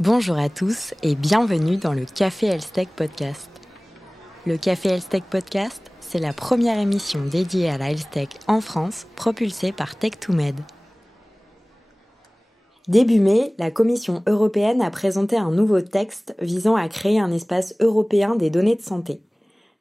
Bonjour à tous et bienvenue dans le Café Elstech Podcast. Le Café Elstech Podcast, c'est la première émission dédiée à la Elstech en France, propulsée par Tech2Med. Début mai, la Commission européenne a présenté un nouveau texte visant à créer un espace européen des données de santé.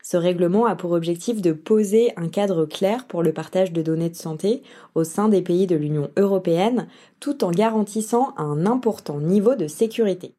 Ce règlement a pour objectif de poser un cadre clair pour le partage de données de santé au sein des pays de l'Union européenne tout en garantissant un important niveau de sécurité.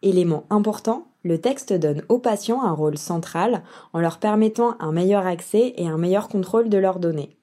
Élément important, le texte donne aux patients un rôle central en leur permettant un meilleur accès et un meilleur contrôle de leurs données.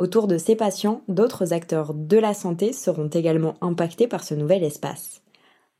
Autour de ces patients, d'autres acteurs de la santé seront également impactés par ce nouvel espace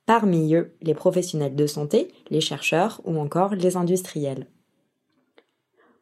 parmi eux les professionnels de santé, les chercheurs ou encore les industriels.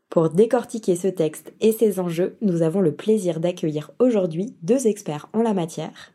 Pour décortiquer ce texte et ses enjeux, nous avons le plaisir d'accueillir aujourd'hui deux experts en la matière.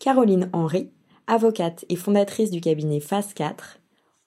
Caroline Henry, avocate et fondatrice du cabinet Phase 4.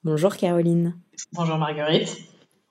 Bonjour Caroline. Bonjour Marguerite.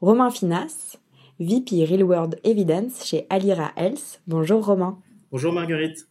Romain Finas, VP Real World Evidence chez Alira Health. Bonjour Romain. Bonjour Marguerite.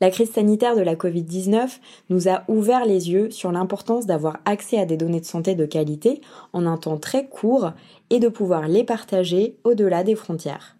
La crise sanitaire de la Covid-19 nous a ouvert les yeux sur l'importance d'avoir accès à des données de santé de qualité en un temps très court et de pouvoir les partager au-delà des frontières.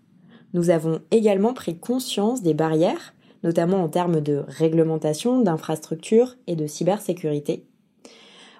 Nous avons également pris conscience des barrières, notamment en termes de réglementation, d'infrastructure et de cybersécurité.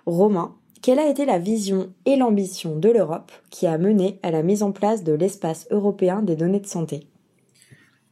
Romain, quelle a été la vision et l'ambition de l'Europe qui a mené à la mise en place de l'espace européen des données de santé?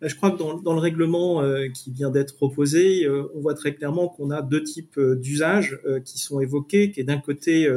Je crois que dans, le règlement euh, qui vient d'être proposé, euh, on voit très clairement qu'on a deux types euh, d'usages qui sont évoqués, qui est d'un côté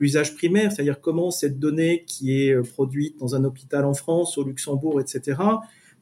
l'usage primaire, c'est-à-dire comment cette donnée qui est produite dans un hôpital en France, au Luxembourg, etc.,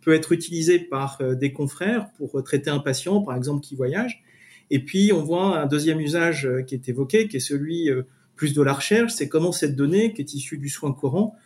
peut être utilisée par des confrères pour traiter un patient, par exemple, qui voyage. Et puis, on voit un deuxième usage qui est évoqué, qui est celui plus de la recherche, c'est comment cette donnée, qui est issue du soin courant,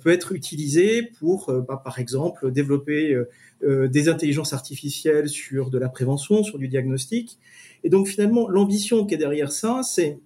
peut être utilisée pour, bah, par exemple, développer euh, des intelligences artificielles sur de la prévention, sur du diagnostic. Et donc finalement, l'ambition qui est derrière ça, c'est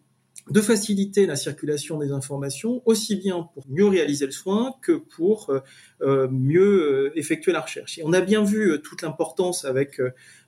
de faciliter la circulation des informations, aussi bien pour mieux réaliser le soin que pour euh, euh, mieux effectuer la recherche. Et on a bien vu toute l'importance avec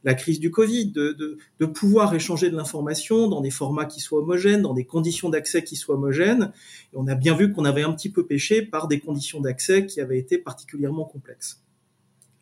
la crise du Covid de, de, pouvoir échanger de l'information dans des formats qui soient homogènes, dans des conditions d'accès qui soient homogènes. Et on a bien vu qu'on avait un petit peu péché par des conditions d'accès qui avaient été particulièrement complexes.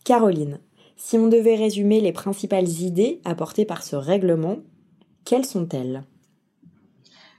Caroline, si on devait résumer les principales idées apportées par ce règlement, quelles sont-elles?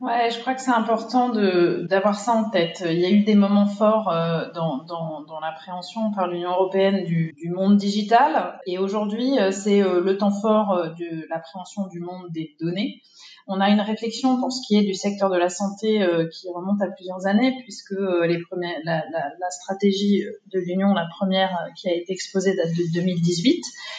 Ouais, je crois que c'est important d'avoir ça en tête. Il y a eu des moments forts euh, dans, dans, l'appréhension par l'Union européenne du, monde digital, et aujourd'hui, euh, c'est euh, le temps fort de l'appréhension du monde des données. On a une réflexion pour ce qui est du secteur de la santé euh, qui remonte à plusieurs années, puisque euh, les premières, la, la, la, stratégie de l'Union, la première euh, qui a été exposée date de 2018.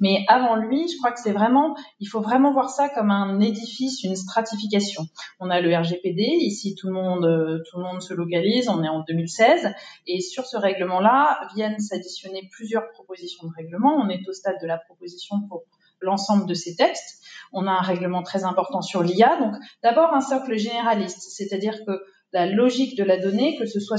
Mais avant lui, je crois que c'est vraiment, il faut vraiment voir ça comme un édifice, une stratification. On a le RGPD, ici tout le monde, tout le monde se localise, on est en 2016, et sur ce règlement-là viennent s'additionner plusieurs propositions de règlement. On est au stade de la proposition pour l'ensemble de ces textes. On a un règlement très important sur l'IA. Donc, d'abord un socle généraliste, c'est-à-dire que la logique de la donnée, que ce soit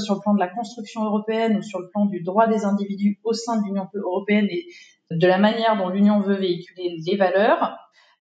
sur le plan de la construction européenne ou sur le plan du droit des individus au sein de l'Union européenne et de la manière dont l'Union veut véhiculer les valeurs,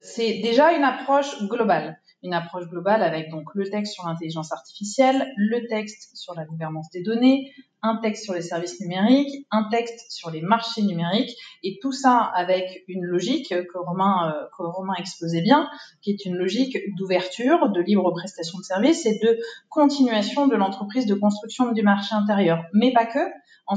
c'est déjà une approche globale. Une approche globale avec donc le texte sur l'intelligence artificielle, le texte sur la gouvernance des données, un texte sur les services numériques, un texte sur les marchés numériques, et tout ça avec une logique que Romain, euh, que exposait bien, qui est une logique d'ouverture, de libre prestation de services et de continuation de l'entreprise de construction du marché intérieur. Mais pas que. En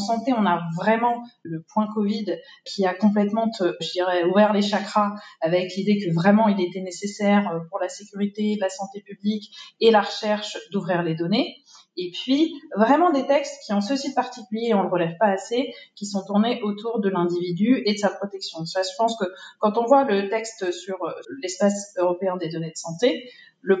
santé, on a vraiment le point Covid qui a complètement, je dirais, ouvert les chakras avec l'idée que vraiment il était nécessaire euh, pour la sécurité, la santé publique et la recherche d'ouvrir les données. Et puis, vraiment des textes qui ont ceci de particulier, on le relève pas assez, qui sont tournés autour de l'individu et de sa protection. Ça, je pense que quand on voit le texte sur euh, l'espace européen des données de santé, le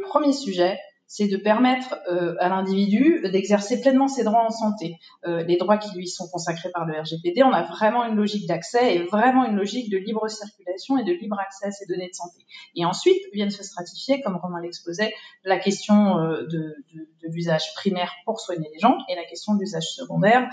premier sujet, c'est de permettre euh, à l'individu d'exercer pleinement ses droits en santé, euh, les droits qui lui sont consacrés par le RGPD. On a vraiment une logique d'accès et vraiment une logique de libre circulation et de libre accès à ces données de santé. Et ensuite viennent se stratifier, comme Romain l'exposait, la question euh, de, de, de l'usage primaire pour soigner les gens et la question de l'usage secondaire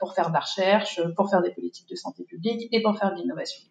pour faire de la recherche, pour faire des politiques de santé publique et pour faire de l'innovation.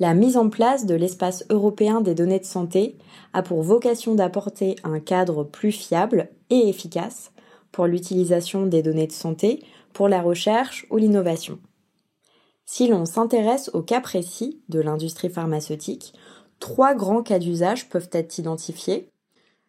La mise en place de l'espace européen des données de santé a pour vocation d'apporter un cadre plus fiable et efficace pour l'utilisation des données de santé, pour la recherche ou l'innovation. Si l'on s'intéresse au cas précis de l'industrie pharmaceutique, trois grands cas d'usage peuvent être identifiés.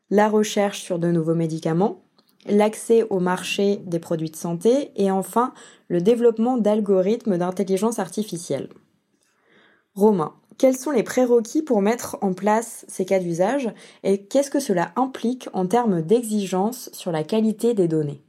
La recherche sur de nouveaux médicaments, l'accès au marché des produits de santé et enfin le développement d'algorithmes d'intelligence artificielle. Romain, quels sont les prérequis pour mettre en place ces cas d'usage et qu'est-ce que cela implique en termes d'exigence sur la qualité des données?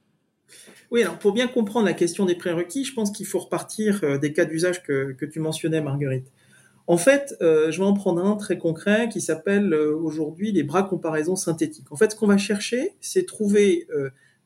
Oui, alors pour bien comprendre la question des prérequis, je pense qu'il faut repartir euh, des cas d'usage que, tu mentionnais, Marguerite. En fait, euh, je vais en prendre un très concret qui s'appelle euh, aujourd'hui les bras comparaison synthétiques. En fait, ce qu'on va chercher, c'est trouver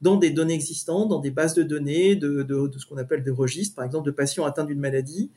dans des données existantes, dans des bases de données, de, de, de ce qu'on appelle des registres, par exemple de patients atteints d'une maladie,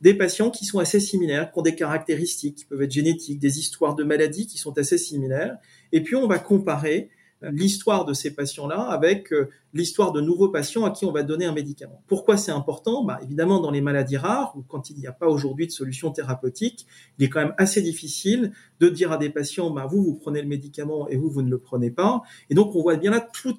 des patients qui sont assez similaires, qui ont des caractéristiques qui peuvent être génétiques, des histoires de maladies qui sont assez similaires. Et puis on va comparer l'histoire de ces patients-là avec euh, l'histoire de nouveaux patients à qui on va donner un médicament. Pourquoi c'est important? Bah, Évidemment, dans les maladies rares, ou quand il n'y a pas aujourd'hui de solution thérapeutique, il est quand même assez difficile de dire à des patients, bah, vous, vous prenez le médicament et vous, vous ne le prenez pas. Et donc, on voit bien là tout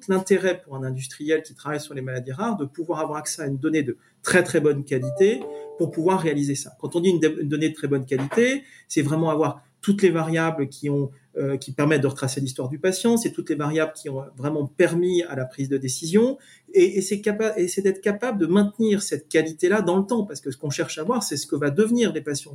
l'intérêt pour un industriel qui travaille sur les maladies rares de pouvoir avoir accès à une donnée de très très bonne qualité pour pouvoir réaliser ça. Quand on dit une, une donnée de très bonne qualité, c'est vraiment avoir toutes les variables qui ont euh, qui permettent de retracer l'histoire du patient, c'est toutes les variables qui ont vraiment permis à la prise de décision, et, et c'est d'être capable de maintenir cette qualité-là dans le temps, parce que ce qu'on cherche à voir, c'est ce que va devenir les patients.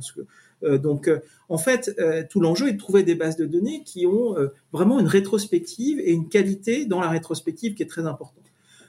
Euh, donc, euh, en fait, euh, tout l'enjeu est de trouver des bases de données qui ont euh, vraiment une rétrospective et une qualité dans la rétrospective qui est très importante.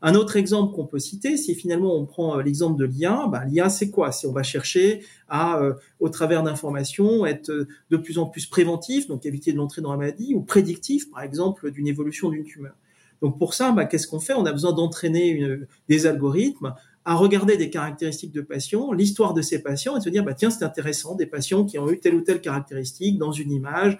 Un autre exemple qu'on peut citer, si finalement on prend euh, l'exemple de l'IA, bah, l'IA c'est quoi? Si on va chercher à, euh, au travers d'informations, être euh, de plus en plus préventif, donc éviter de l'entrée dans la maladie, ou prédictif, par exemple, d'une évolution d'une tumeur. Donc pour ça, bah, qu'est-ce qu'on fait? On a besoin d'entraîner des algorithmes à regarder des caractéristiques de patients, l'histoire de ces patients, et se dire, bah, tiens, c'est intéressant, des patients qui ont eu telle ou telle caractéristique dans une image,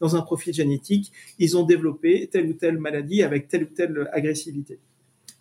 dans un profil génétique, ils ont développé telle ou telle maladie avec telle ou telle agressivité.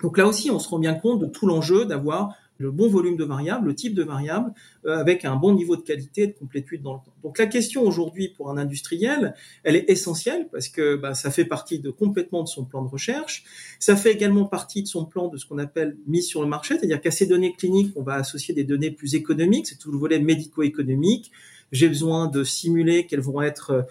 Donc là aussi, on se rend bien compte de tout l'enjeu d'avoir le bon volume de variables, le type de variables, euh, avec un bon niveau de qualité et de complétude dans le temps. Donc la question aujourd'hui pour un industriel, elle est essentielle parce que bah, ça fait partie de complètement de son plan de recherche. Ça fait également partie de son plan de ce qu'on appelle mise sur le marché, c'est-à-dire qu'à ces données cliniques, on va associer des données plus économiques, c'est tout le volet médico-économique. J'ai besoin de simuler quelles vont être euh,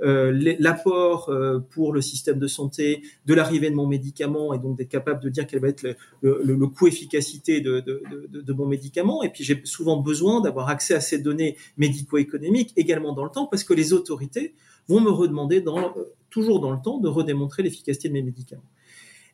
l'apport euh, pour le système de santé de l'arrivée de mon médicament et donc d'être capable de dire quel va être le, coût efficacité de, de, de, de, mon médicament. Et puis j'ai souvent besoin d'avoir accès à ces données médico-économiques également dans le temps parce que les autorités vont me redemander dans, euh, toujours dans le temps de redémontrer l'efficacité de mes médicaments.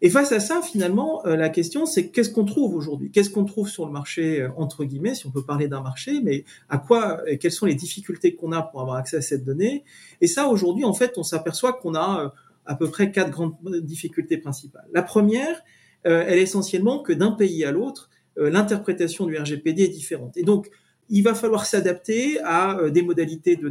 Et face à ça, finalement, euh, la question, c'est qu'est-ce qu'on trouve aujourd'hui? Qu'est-ce qu'on trouve sur le marché, euh, entre guillemets, si on peut parler d'un marché, mais à quoi, et quelles sont les difficultés qu'on a pour avoir accès à cette donnée? Et ça, aujourd'hui, en fait, on s'aperçoit qu'on a euh, à peu près quatre grandes difficultés principales. La première, elle est essentiellement que d'un pays à l'autre, l'interprétation du RGPD est différente. Et donc, il va falloir s'adapter à des modalités de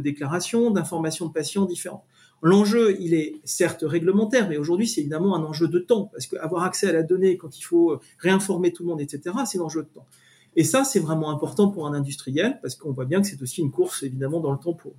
déclaration, d'information de patients différentes. L'enjeu, il est certes réglementaire, mais aujourd'hui, c'est évidemment un enjeu de temps, parce qu'avoir accès à la donnée quand il faut euh, réinformer tout le monde, etc., c'est l'enjeu de temps. Et ça, c'est vraiment important pour un industriel, parce qu'on voit bien que c'est aussi une course, évidemment, dans le temps pour.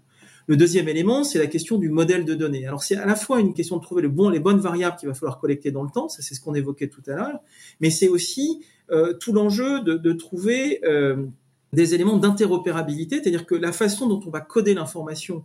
Le deuxième élément, c'est la question du modèle de données. Alors, c'est à la fois une question de trouver les bonnes variables qu'il va falloir collecter dans le temps, ça c'est ce qu'on évoquait tout à l'heure, mais c'est aussi euh, tout l'enjeu de, de, trouver euh, des éléments d'interopérabilité, c'est-à-dire que la façon dont on va coder l'information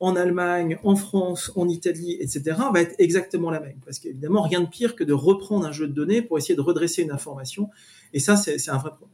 en Allemagne, en France, en Italie, etc., va être exactement la même. Parce qu'évidemment, rien de pire que de reprendre un jeu de données pour essayer de redresser une information. Et ça, c'est un vrai problème.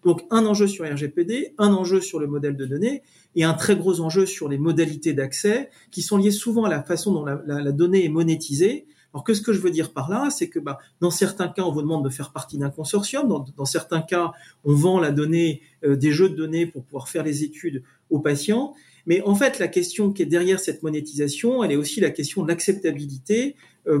Donc, un enjeu sur RGPD, un enjeu sur le modèle de données et un très gros enjeu sur les modalités d'accès qui sont liés souvent à la façon dont la, la, la, donnée est monétisée. Alors que ce que je veux dire par là, c'est que bah, dans certains cas, on vous demande de faire partie d'un consortium. Dans, dans, certains cas, on vend la donnée, euh, des jeux de données pour pouvoir faire les études aux patients. Mais en fait, la question qui est derrière cette monétisation, elle est aussi la question de l'acceptabilité euh,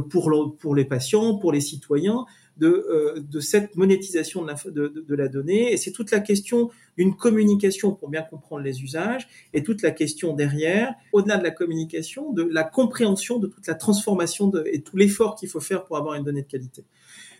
pour, pour les patients, pour les citoyens, de, euh, de cette monétisation de la, de, de la donnée. Et c'est toute la question d'une communication pour bien comprendre les usages et toute la question derrière, au-delà de la communication, de la compréhension de toute la transformation de, et tout l'effort qu'il faut faire pour avoir une donnée de qualité.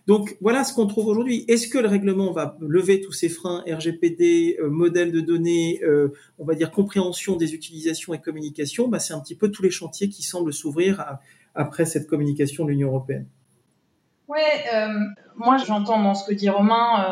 Donc voilà ce qu'on trouve aujourd'hui. Est-ce que le règlement va lever tous ces freins RGPD, euh, modèle de données, euh, on va dire compréhension des utilisations et communication bah, C'est un petit peu tous les chantiers qui semblent s'ouvrir après cette communication de l'Union européenne. Oui, euh, moi j'entends dans ce que dit Romain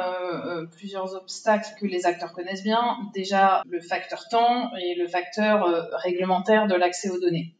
plusieurs obstacles que les acteurs connaissent bien. Déjà le facteur temps et le facteur réglementaire de l'accès aux données.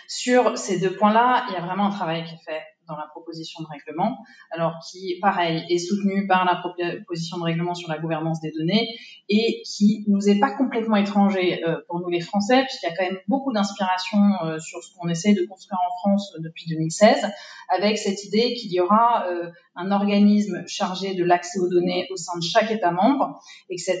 Sur ces deux points-là, il y a vraiment un travail qui est fait dans la proposition de règlement, alors qui, pareil, est soutenu par la proposition de règlement sur la gouvernance des données et qui nous est pas complètement étranger euh, pour nous les Français, puisqu'il y a quand même beaucoup d'inspiration euh, sur ce qu'on essaie de construire en France depuis 2016, avec cette idée qu'il y aura euh, un organisme chargé de l'accès aux données au sein de chaque État membre et que cet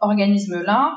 organisme-là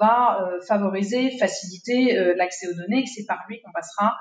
va euh, favoriser, faciliter euh, l'accès aux données, que c'est par lui qu'on passera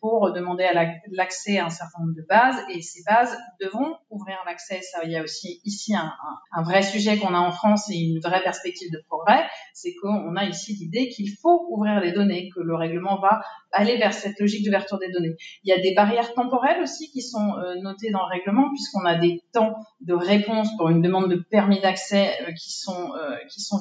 pour demander à l'accès à un certain nombre de bases, et ces bases devront ouvrir l'accès. Il y a aussi ici un, un, un vrai sujet qu'on a en France et une vraie perspective de progrès, c'est qu'on a ici l'idée qu'il faut ouvrir les données, que le règlement va aller vers cette logique d'ouverture des données. Il y a des barrières temporelles aussi qui sont notées dans le règlement, puisqu'on a des temps de réponse pour une demande de permis d'accès qui sont qui sont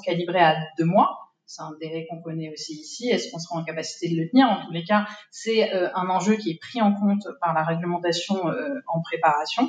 calibrés à deux mois. C'est un délai qu'on connaît aussi ici. Est-ce qu'on sera en capacité de le tenir? En tous les cas, c'est euh, un enjeu qui est pris en compte par la réglementation euh, en préparation.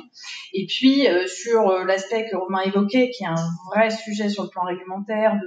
Et puis, euh, sur l'aspect que Romain évoquait, qui est un vrai sujet sur le plan réglementaire,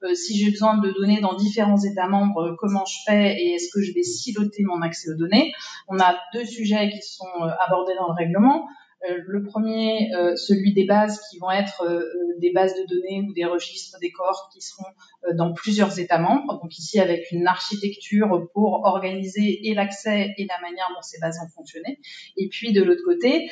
de si j'ai besoin de données dans différents États membres, comment je fais et est-ce que je vais siloter mon accès aux données? On a deux sujets qui sont abordés dans le règlement. Euh, le premier, euh, celui des bases qui vont être euh, des bases de données ou des registres, des cohortes qui seront dans plusieurs États membres. Donc ici avec une architecture pour organiser et l'accès et la manière dont ces bases vont fonctionner. Et puis de l'autre côté,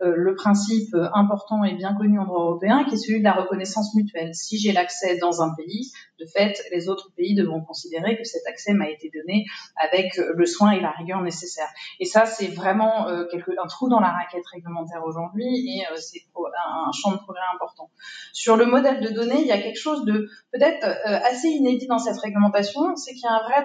le principe important et bien connu en droit européen qui est celui de la reconnaissance mutuelle. Si j'ai l'accès dans un pays, de fait, les autres pays devront considérer que cet accès m'a été donné avec le soin et la rigueur nécessaires. Et ça, c'est vraiment quelque, un trou dans la raquette réglementaire aujourd'hui aujourd'hui et euh, c'est un champ de progrès important. Sur le modèle de données, il y a quelque chose de peut-être euh, assez inédit dans cette réglementation, c'est qu'il y a un vrai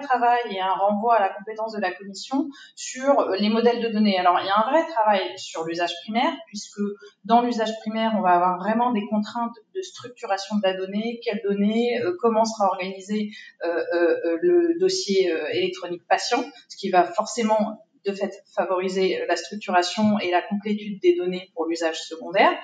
travail et un renvoi à la compétence de la Commission sur euh, les modèles de données. Alors, il y a un vrai travail sur l'usage primaire, puisque dans l'usage primaire, on va avoir vraiment des contraintes de structuration de la donnée, quelles données, comment sera organisé le dossier électronique patient, ce qui va forcément de fait favoriser la structuration et la complétude des données pour l'usage secondaire.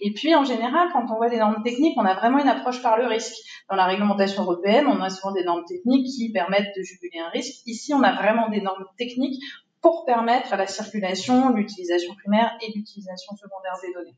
Et puis en général, quand on voit des normes techniques, on a vraiment une approche par le risque. Dans la réglementation européenne, on a souvent des normes techniques qui permettent de juguler un risque. Ici, on a vraiment des normes techniques pour permettre la circulation, l'utilisation primaire et l'utilisation secondaire des données.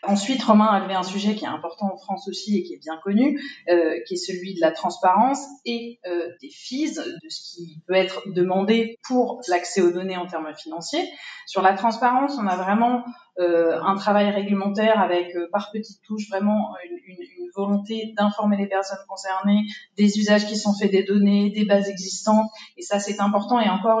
Ensuite, Romain a levé un sujet qui est important en France aussi et qui est bien connu, euh, qui est celui de la transparence et euh, des fees, de ce qui peut être demandé pour l'accès aux données en termes financiers. Sur la transparence, on a vraiment euh, un travail réglementaire avec euh, par petites touches vraiment une, une, une volonté d'informer les personnes concernées des usages qui sont faits des données, des bases existantes. Et ça, c'est important. Et encore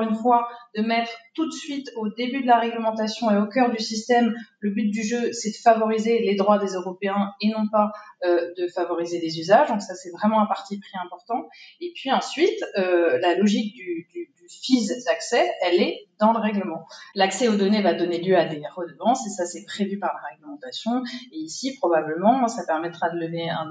une fois, de mettre tout de suite au début de la réglementation et au cœur du système, le but du jeu, c'est de favoriser les droits des Européens et non pas euh, de favoriser des usages. Donc ça, c'est vraiment un parti pris important. Et puis ensuite, euh, la logique du, du, du FIS d'accès, elle est dans le règlement. L'accès aux données va donner lieu à des redevances et ça, c'est prévu par la réglementation. Et ici, probablement, ça permettra de lever un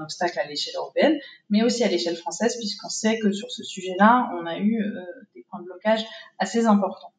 obstacle à l'échelle européenne, mais aussi à l'échelle française, puisqu'on sait que sur ce sujet-là, on a eu euh, des points de blocage assez importants.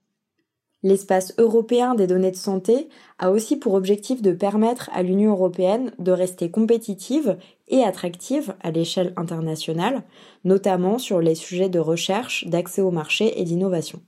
L'espace européen des données de santé a aussi pour objectif de permettre à l'Union européenne de rester compétitive et attractive à l'échelle internationale, notamment sur les sujets de recherche, d'accès au marché et d'innovation.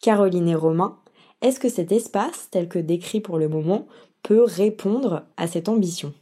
Caroline et Romain, est-ce que cet espace, tel que décrit pour le moment, peut répondre à cette ambition?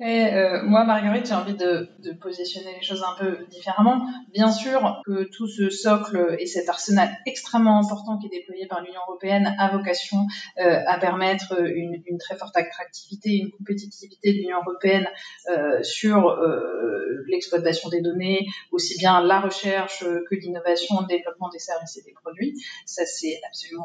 Et euh, moi, Marguerite, j'ai envie de, de, positionner les choses un peu différemment. Bien sûr que tout ce socle et cet arsenal extrêmement important qui est déployé par l'Union européenne a vocation euh, à permettre une, une, très forte attractivité, une compétitivité de l'Union européenne euh, sur euh, l'exploitation des données, aussi bien la recherche que l'innovation, le développement des services et des produits. Ça, c'est absolument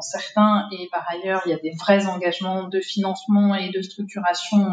certain. Et par ailleurs, il y a des vrais engagements de financement et de structuration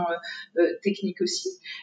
euh, technique aussi.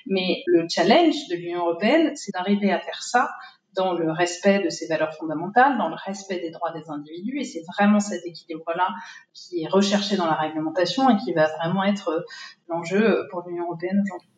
Mais le challenge de l'Union européenne, c'est d'arriver à faire ça dans le respect de ses valeurs fondamentales, dans le respect des droits des individus. Et c'est vraiment cet équilibre-là qui est recherché dans la réglementation et qui va vraiment être l'enjeu pour l'Union européenne aujourd'hui.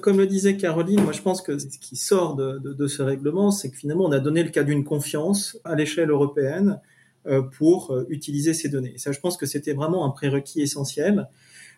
Comme le disait Caroline, moi je pense que ce qui sort de, ce règlement, c'est que finalement on a donné le cas d'une confiance à l'échelle européenne euh, pour euh, utiliser ces données. ça, je pense que c'était vraiment un prérequis essentiel.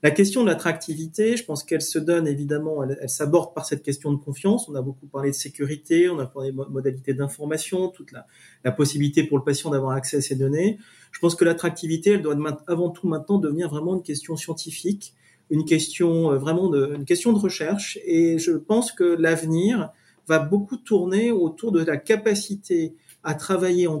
La question de l'attractivité, je pense qu'elle se donne évidemment, elle, s'aborde par cette question de confiance. On a beaucoup parlé de sécurité, on a parlé de modalités d'information, toute la, la, possibilité pour le patient d'avoir accès à ces données. Je pense que l'attractivité, elle doit avant tout maintenant devenir vraiment une question scientifique, une question euh, vraiment de, une question de recherche. Et je pense que l'avenir va beaucoup tourner autour de la capacité à travailler en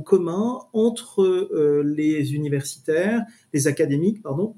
commun entre euh, les universitaires, les académiques, pardon,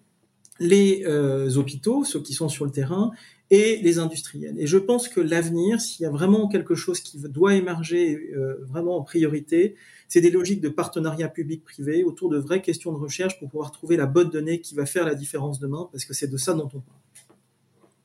les euh, hôpitaux, ceux qui sont sur le terrain, et les industriels. Et je pense que l'avenir, s'il y a vraiment quelque chose qui doit émerger euh, vraiment en priorité, c'est des logiques de partenariat public-privé autour de vraies questions de recherche pour pouvoir trouver la bonne donnée qui va faire la différence demain, parce que c'est de ça dont on parle.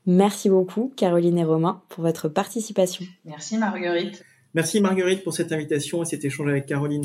Merci beaucoup, Caroline et Romain, pour votre participation. Merci, Marguerite. Merci Marguerite pour cette invitation et cet échange avec Caroline.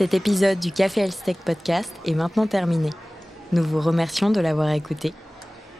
Cet épisode du Café Tech Podcast est maintenant terminé. Nous vous remercions de l'avoir écouté.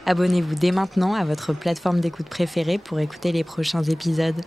Abonnez-vous dès maintenant à votre plateforme d'écoute préférée pour écouter les prochains épisodes.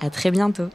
À très bientôt!